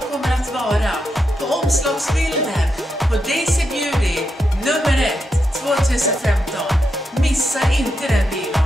jag kommer att vara på omslagsbilden på Daisy Beauty nummer 1 2015. Missa inte den bilagan.